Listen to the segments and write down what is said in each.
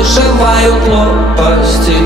Выживают лопасти.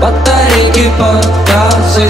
Батарейки под газы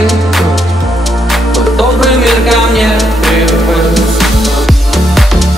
Добрый мир ко мне привык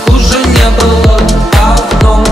Хуже не было давно.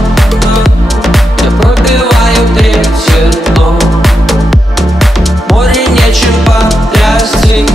Я пробиваю третье дно. Море нечем потрясти.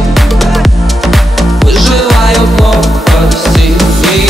Выживаю лопасти. И